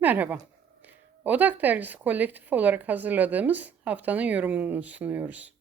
Merhaba. Odak Dergisi kolektif olarak hazırladığımız haftanın yorumunu sunuyoruz.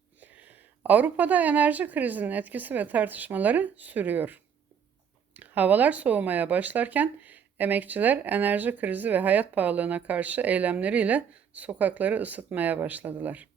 Avrupa'da enerji krizinin etkisi ve tartışmaları sürüyor. Havalar soğumaya başlarken emekçiler enerji krizi ve hayat pahalılığına karşı eylemleriyle sokakları ısıtmaya başladılar.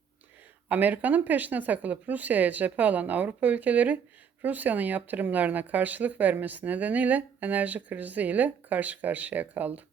Amerika'nın peşine takılıp Rusya'ya cephe alan Avrupa ülkeleri Rusya'nın yaptırımlarına karşılık vermesi nedeniyle enerji krizi ile karşı karşıya kaldı.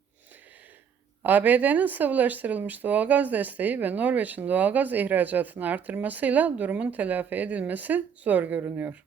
ABD'nin sıvılaştırılmış doğalgaz desteği ve Norveç'in doğalgaz ihracatını artırmasıyla durumun telafi edilmesi zor görünüyor.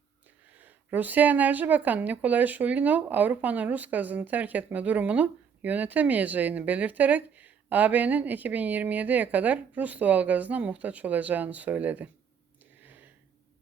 Rusya Enerji Bakanı Nikolay Shulginov, Avrupa'nın Rus gazını terk etme durumunu yönetemeyeceğini belirterek AB'nin 2027'ye kadar Rus doğalgazına muhtaç olacağını söyledi.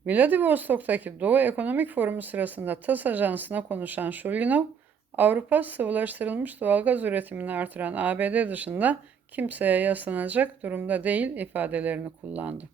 Vladivostok'taki Doğu Ekonomik Forumu sırasında TAS ajansına konuşan Shulginov, Avrupa sıvılaştırılmış doğalgaz üretimini artıran ABD dışında kimseye yaslanacak durumda değil ifadelerini kullandı.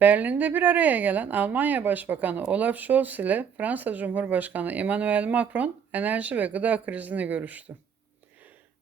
Berlin'de bir araya gelen Almanya Başbakanı Olaf Scholz ile Fransa Cumhurbaşkanı Emmanuel Macron enerji ve gıda krizini görüştü.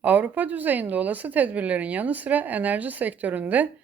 Avrupa düzeyinde olası tedbirlerin yanı sıra enerji sektöründe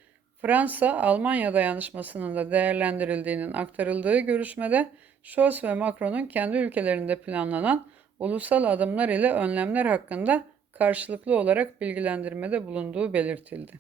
Fransa-Almanya dayanışmasının da değerlendirildiğinin aktarıldığı görüşmede Scholz ve Macron'un kendi ülkelerinde planlanan ulusal adımlar ile önlemler hakkında karşılıklı olarak bilgilendirmede bulunduğu belirtildi.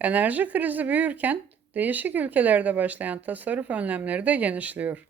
Enerji krizi büyürken değişik ülkelerde başlayan tasarruf önlemleri de genişliyor.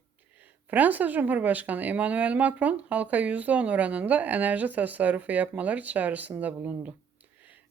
Fransa Cumhurbaşkanı Emmanuel Macron halka %10 oranında enerji tasarrufu yapmaları çağrısında bulundu.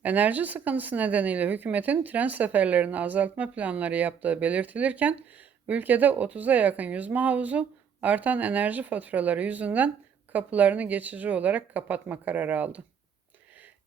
Enerji sıkıntısı nedeniyle hükümetin tren seferlerini azaltma planları yaptığı belirtilirken ülkede 30'a yakın yüzme havuzu artan enerji faturaları yüzünden kapılarını geçici olarak kapatma kararı aldı.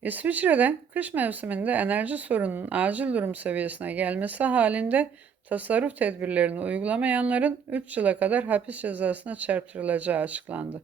İsviçre'de kış mevsiminde enerji sorununun acil durum seviyesine gelmesi halinde tasarruf tedbirlerini uygulamayanların 3 yıla kadar hapis cezasına çarptırılacağı açıklandı.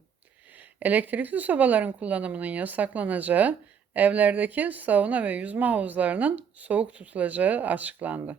Elektrikli sobaların kullanımının yasaklanacağı, evlerdeki sauna ve yüzme havuzlarının soğuk tutulacağı açıklandı.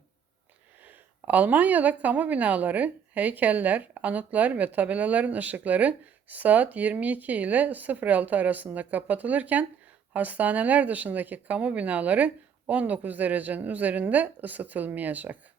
Almanya'da kamu binaları, heykeller, anıtlar ve tabelaların ışıkları saat 22 ile 06 arasında kapatılırken hastaneler dışındaki kamu binaları 19 derecenin üzerinde ısıtılmayacak.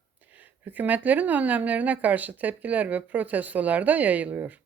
Hükümetlerin önlemlerine karşı tepkiler ve protestolar da yayılıyor.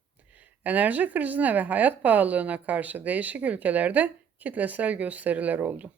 Enerji krizine ve hayat pahalılığına karşı değişik ülkelerde kitlesel gösteriler oldu.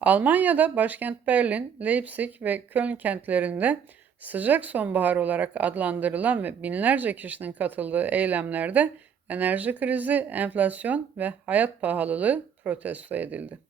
Almanya'da başkent Berlin, Leipzig ve Köln kentlerinde sıcak sonbahar olarak adlandırılan ve binlerce kişinin katıldığı eylemlerde enerji krizi, enflasyon ve hayat pahalılığı protesto edildi.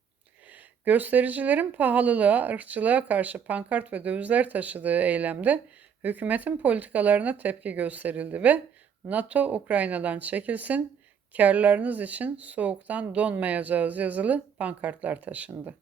Göstericilerin pahalılığa, ırkçılığa karşı pankart ve dövizler taşıdığı eylemde hükümetin politikalarına tepki gösterildi ve NATO Ukrayna'dan çekilsin, karlarınız için soğuktan donmayacağız yazılı pankartlar taşındı.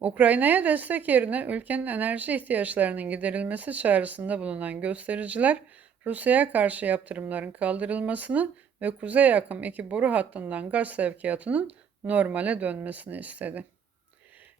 Ukrayna'ya destek yerine ülkenin enerji ihtiyaçlarının giderilmesi çağrısında bulunan göstericiler Rusya'ya karşı yaptırımların kaldırılmasını ve Kuzey Akım 2 boru hattından gaz sevkiyatının normale dönmesini istedi.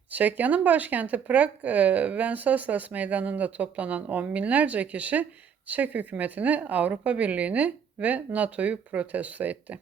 Çekya'nın başkenti Prag, e, Venceslas meydanında toplanan on binlerce kişi Çek hükümetini, Avrupa Birliği'ni ve NATO'yu protesto etti.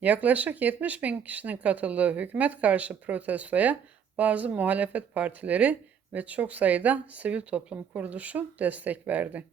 Yaklaşık 70 bin kişinin katıldığı hükümet karşı protestoya bazı muhalefet partileri ve çok sayıda sivil toplum kuruluşu destek verdi.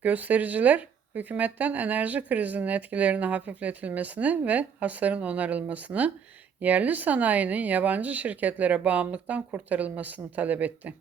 Göstericiler hükümetten enerji krizinin etkilerini hafifletilmesini ve hasarın onarılmasını, yerli sanayinin yabancı şirketlere bağımlılıktan kurtarılmasını talep etti.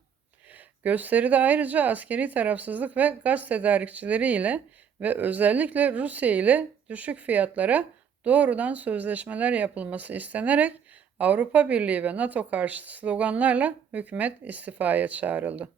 Gösteride ayrıca askeri tarafsızlık ve gaz tedarikçileri ile ve özellikle Rusya ile düşük fiyatlara doğrudan sözleşmeler yapılması istenerek Avrupa Birliği ve NATO karşıtı sloganlarla hükümet istifaya çağrıldı.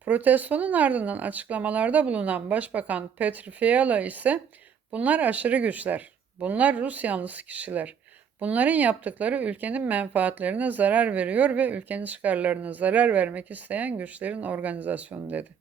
Protestonun ardından açıklamalarda bulunan Başbakan Petr Fiala ise bunlar aşırı güçler, bunlar Rus yanlısı kişiler, bunların yaptıkları ülkenin menfaatlerine zarar veriyor ve ülkenin çıkarlarına zarar vermek isteyen güçlerin organizasyonu dedi.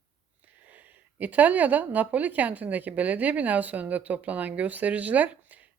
İtalya'da Napoli kentindeki belediye binası önünde toplanan göstericiler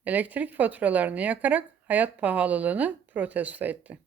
elektrik faturalarını yakarak hayat pahalılığını protesto etti.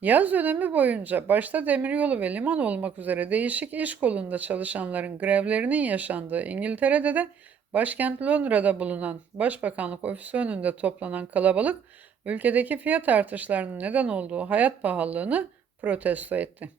Yaz dönemi boyunca başta demiryolu ve liman olmak üzere değişik iş kolunda çalışanların grevlerinin yaşandığı İngiltere'de de Başkent Londra'da bulunan Başbakanlık ofisi önünde toplanan kalabalık ülkedeki fiyat artışlarının neden olduğu hayat pahalılığını protesto etti.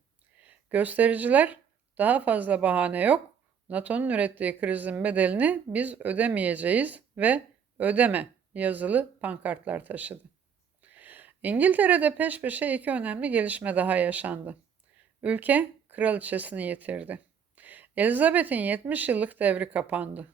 Göstericiler daha fazla bahane yok, NATO'nun ürettiği krizin bedelini biz ödemeyeceğiz ve ödeme yazılı pankartlar taşıdı. İngiltere'de peş peşe iki önemli gelişme daha yaşandı. Ülke kraliçesini yitirdi. Elizabeth'in 70 yıllık devri kapandı.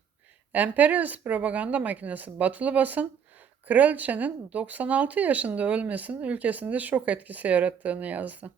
Emperyalist propaganda makinesi batılı basın, kraliçenin 96 yaşında ölmesinin ülkesinde şok etkisi yarattığını yazdı.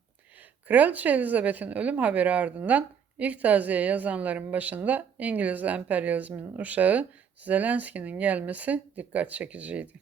Kraliçe Elizabeth'in ölüm haberi ardından ilk taziye yazanların başında İngiliz emperyalizminin uşağı Zelenski'nin gelmesi dikkat çekiciydi.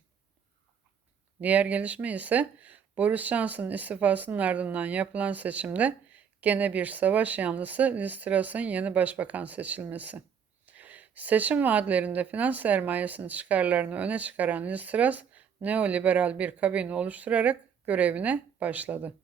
Diğer gelişme ise Boris Johnson'ın istifasının ardından yapılan seçimde gene bir savaş yanlısı Liz Truss'ın yeni başbakan seçilmesi. Seçim vaatlerinde finans sermayesinin çıkarlarını öne çıkaran Liz Truss, neoliberal bir kabine oluşturarak görevine başladı.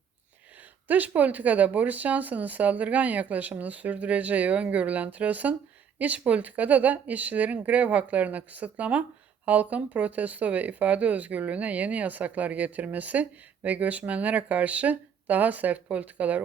Dış politikada Boris Johnson'ın saldırgan yaklaşımını sürdüreceği öngörülen Truss'ın iç politikada da işçilerin grev haklarına kısıtlama, halkın protesto ve ifade özgürlüğüne yeni yasaklar getirmesi ve göçmenlere karşı daha sert politikalar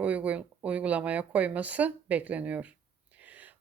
uygulamaya koyması bekleniyor.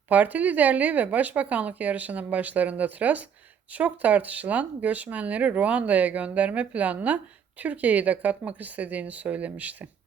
Parti liderliği ve başbakanlık yarışının başlarında Truss, çok tartışılan göçmenleri Ruanda'ya gönderme planına Türkiye'yi de katmak istediğini söylemişti.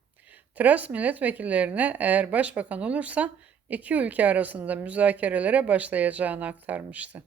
Truss milletvekillerine eğer başbakan olursa iki ülke arasında müzakerelere başlayacağını aktarmıştı.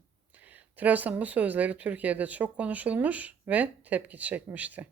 Truss'ın bu sözleri Türkiye'de çok konuşulmuş ve tepki çekmişti.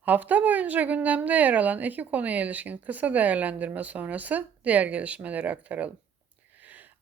Hafta boyunca gündemde yer alan iki konuya ilişkin kısa değerlendirme sonrası diğer gelişmeleri aktaralım.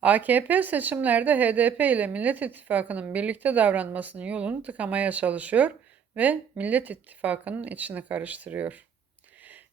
AKP seçimlerde HDP ile Millet İttifakı'nın birlikte davranmasının yolunu tıkamaya çalışıyor ve Millet İttifakı'nın içini karıştırıyor.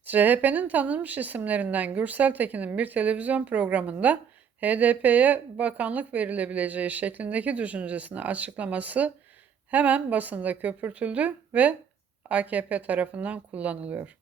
CHP'nin tanınmış isimlerinden Gürsel Tekin'in bir televizyon programında HDP'ye bakanlık verilebileceği şeklindeki düşüncesini açıklaması hemen basında köpürtüldü ve AKP tarafından kullanılıyor.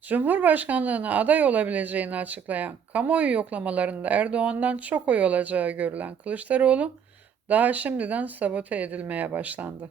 Cumhurbaşkanlığına aday olabileceğini açıklayan kamuoyu yoklamalarında Erdoğan'dan çok oy olacağı görülen Kılıçdaroğlu daha şimdiden sabote edilmeye başlandı.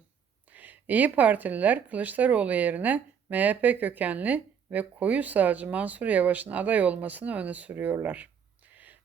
İyi Partililer Kılıçdaroğlu yerine MHP kökenli ve koyu sağcı Mansur Yavaş'ın aday olmasını öne sürüyorlar.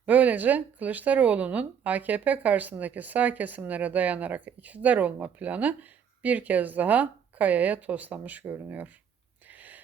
Böylece Kılıçdaroğlu'nun AKP karşısındaki sağ kesimlere dayanarak iktidar olma planı bir kez daha kayaya toslamış görünüyor.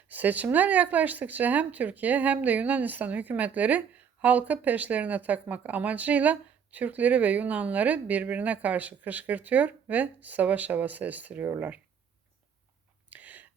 Seçimler yaklaştıkça hem Türkiye hem de Yunanistan hükümetleri halkı peşlerine takmak amacıyla Türkleri ve Yunanları birbirine karşı kışkırtıyor ve savaş havası estiriyorlar.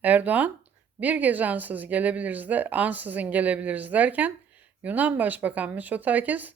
Erdoğan bir gece ansız gelebiliriz de ansızın gelebiliriz derken Yunan Başbakan Mitsotakis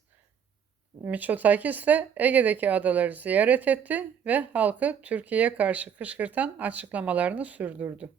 Mitsotakis de Ege'deki adaları ziyaret etti ve halkı Türkiye'ye karşı kışkırtan açıklamalarını sürdürdü.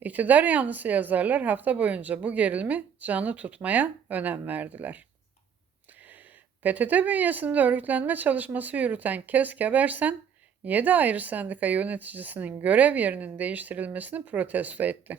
İktidar yanlısı yazarlar hafta boyunca bu gerilimi canlı tutmaya önem verdiler. PTT bünyesinde örgütlenme çalışması yürüten Kes Kebersen, 7 ayrı sendika yöneticisinin görev yerinin değiştirilmesini protesto etti.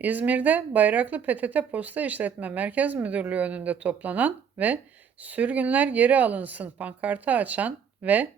İzmir'de Bayraklı PTT Posta İşletme Merkez Müdürlüğü önünde toplanan ve sürgünler geri alınsın pankartı açan ve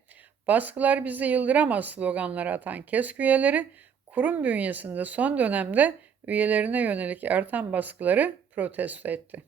baskılar bizi yıldıramaz sloganları atan KESK üyeleri kurum bünyesinde son dönemde üyelerine yönelik artan baskıları protesto etti.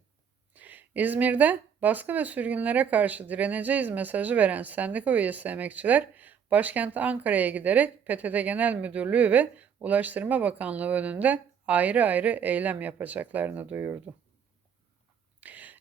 İzmir'de baskı ve sürgünlere karşı direneceğiz mesajı veren sendika üyesi emekçiler başkent Ankara'ya giderek PTT Genel Müdürlüğü ve Ulaştırma Bakanlığı önünde ayrı ayrı eylem yapacaklarını duyurdu.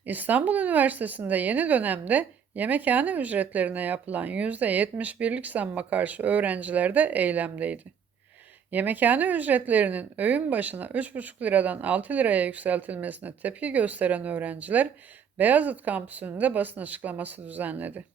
İstanbul Üniversitesi'nde yeni dönemde yemekhane ücretlerine yapılan %71'lik zamma karşı öğrenciler de eylemdeydi. Yemekhane ücretlerinin öğün başına 3,5 liradan 6 liraya yükseltilmesine tepki gösteren öğrenciler Beyazıt kampüsünde basın açıklaması düzenledi.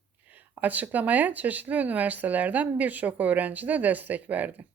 Açıklamaya çeşitli üniversitelerden birçok öğrenci de destek verdi.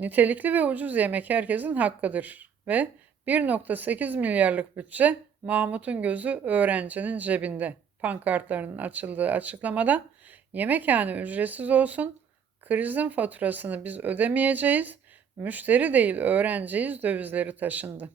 Nitelikli ve ucuz yemek herkesin hakkıdır ve 1.8 milyarlık bütçe Mahmut'un gözü öğrencinin cebinde. Pankartlarının açıldığı açıklamada yemekhane ücretsiz olsun, krizin faturasını biz ödemeyeceğiz, müşteri değil öğrenciyiz dövizleri taşındı.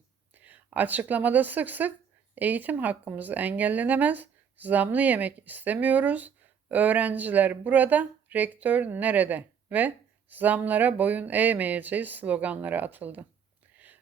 Açıklamada sık sık eğitim hakkımız engellenemez, zamlı yemek istemiyoruz, Öğrenciler burada, rektör nerede ve zamlara boyun eğmeyeceğiz sloganları atıldı.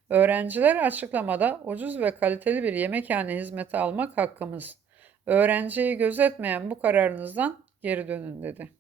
Öğrenciler açıklamada ucuz ve kaliteli bir yemekhane hizmeti almak hakkımız. Öğrenciyi gözetmeyen bu kararınızdan geri dönün dedi.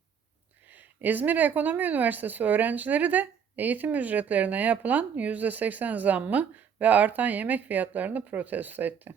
İzmir Ekonomi Üniversitesi öğrencileri de eğitim ücretlerine yapılan %80 zammı ve artan yemek fiyatlarını protesto etti.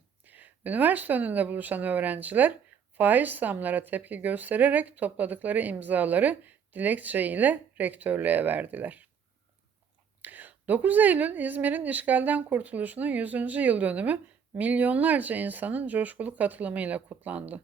Üniversite önünde buluşan öğrenciler faiz zamlara tepki göstererek topladıkları imzaları dilekçe ile rektörlüğe verdiler. 9 Eylül İzmir'in işgalden kurtuluşunun 100. yıl dönümü milyonlarca insanın coşkulu katılımıyla kutlandı.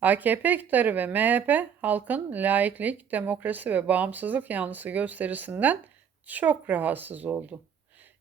AKP iktidarı ve MHP halkın laiklik, demokrasi ve bağımsızlık yanlısı gösterisinden çok rahatsız oldu.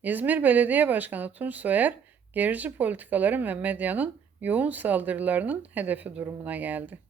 İzmir Belediye Başkanı Tunç Soyer, gerici politikaların ve medyanın yoğun saldırılarının hedefi durumuna geldi.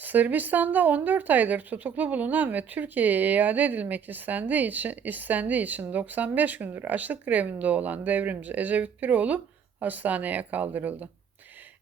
Sırbistan'da 14 aydır tutuklu bulunan ve Türkiye'ye iade edilmek istendiği için, istendiği için 95 gündür açlık grevinde olan devrimci Ecevit Piroğlu hastaneye kaldırıldı.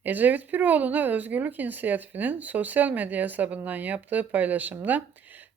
Ecevit Piroğlu'na Özgürlük İnisiyatifi'nin sosyal medya hesabından yaptığı paylaşımda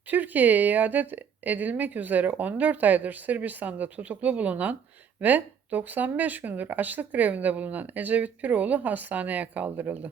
Türkiye'ye iade edilmek üzere 14 aydır Sırbistan'da tutuklu bulunan ve 95 gündür açlık grevinde bulunan Ecevit Piroğlu hastaneye kaldırıldı.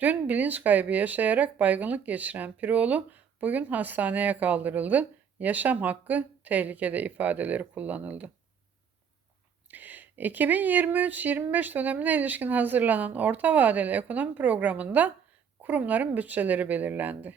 Dün bilinç kaybı yaşayarak baygınlık geçiren Piroğlu bugün hastaneye kaldırıldı. Yaşam hakkı tehlikede ifadeleri kullanıldı. 2023-25 dönemine ilişkin hazırlanan orta vadeli ekonomi programında kurumların bütçeleri belirlendi.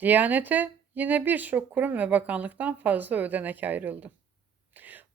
Diyanete yine birçok kurum ve bakanlıktan fazla ödenek ayrıldı.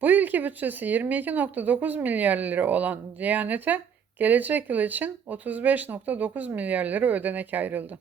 Bu ilki bütçesi 22.9 milyar lira olan Diyanete gelecek yıl için 35.9 milyar lira ödenek ayrıldı.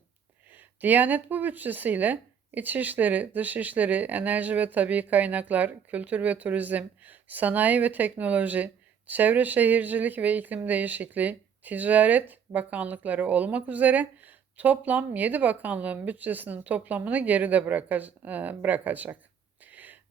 Diyanet bu bütçesiyle İçişleri, Dışişleri, Enerji ve Tabi Kaynaklar, Kültür ve Turizm, Sanayi ve Teknoloji, Çevre Şehircilik ve İklim Değişikliği, Ticaret Bakanlıkları olmak üzere toplam 7 bakanlığın bütçesinin toplamını geride e, bırakacak.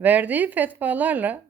Verdiği fetvalarla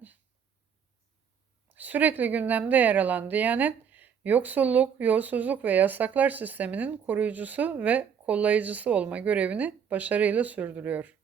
sürekli gündemde yer alan Diyanet, yoksulluk, yolsuzluk ve yasaklar sisteminin koruyucusu ve kollayıcısı olma görevini başarıyla sürdürüyor.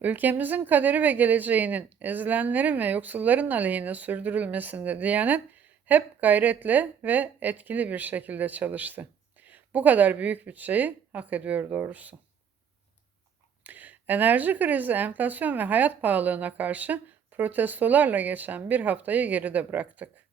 Ülkemizin kaderi ve geleceğinin ezilenlerin ve yoksulların aleyhine sürdürülmesinde Diyanet hep gayretle ve etkili bir şekilde çalıştı. Bu kadar büyük bütçeyi hak ediyor doğrusu. Enerji krizi, enflasyon ve hayat pahalılığına karşı protestolarla geçen bir haftayı geride bıraktık.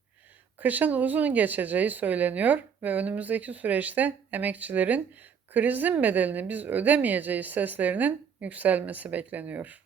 Kışın uzun geçeceği söyleniyor ve önümüzdeki süreçte emekçilerin krizin bedelini biz ödemeyeceğiz seslerinin yükselmesi bekleniyor.